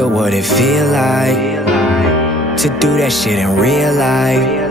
what it feel like to do that shit in real life.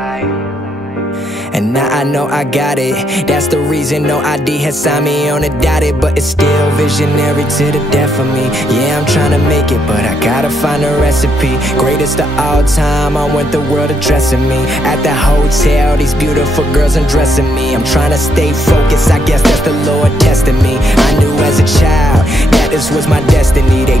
And now I know I got it. That's the reason No I.D. has signed me on a dotted, but it's still visionary to the death of me. Yeah, I'm trying to make it, but I gotta find a recipe. Greatest of all time, I want the world addressing me. At the hotel, these beautiful girls undressing me. I'm trying to stay focused, I guess that's the Lord testing me. I knew as a child that this was my destiny. They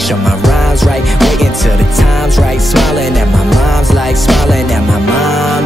sure my rhymes right. Waiting till the time's right, smiling at my mom's like smiling at my mom.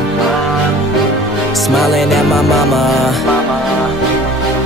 Smiling at my mama.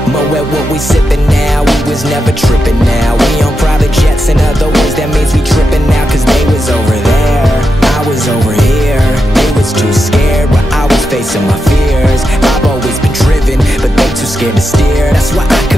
Mo at what we sippin' now, we was never trippin' now. We on private jets, in other words, that means we trippin' now. Cause they was over there, I was over here. They was too scared, but I was facing my fears. I've always been driven, but they too scared to steer. That's why I legends.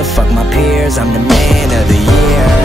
Motherfuck my peers, I'm the man of the year.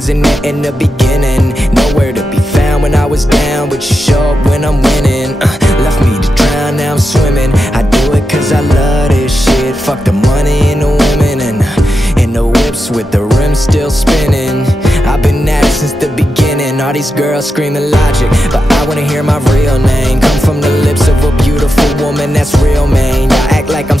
Wasn't there in the beginning, nowhere to be found when I was down. But you show up when I'm winning. Uh, left me to drown, now I'm swimming. I do it cause I love this shit. Fuck the money and the women and, uh, and the whips with the rims still spinning. I've been at it since the beginning. All these girls screaming logic, but I wanna hear my real name come from the lips of a beautiful woman that's real, man. Y'all act like I'm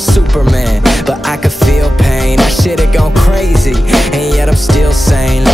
Superman, but I could feel pain. I should've gone crazy, and yet I'm still sane.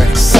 Over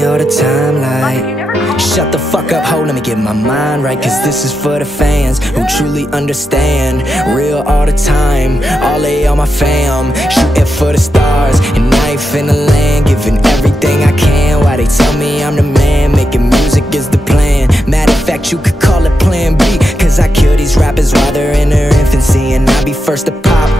they hit me all the time like. Shut the fuck up, ho, let me get my mind right. Cause this is for the fans who truly understand. Real all the time, all A on my fam. Shooting for the stars, and I ain't finna land. Giving everything I can. Why they tell me I'm the man, making music is the plan. Matter of fact, you could call it plan B. Cause I kill these rappers while they're in their infancy. And I be first to pop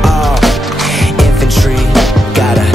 off. Infantry, gotta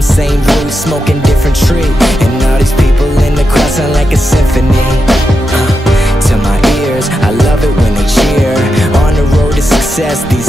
all same roots, smoking different tree. And all these people in the crowd sound like a symphony. Uh, to my ears, I love it when they cheer. On the road to success, these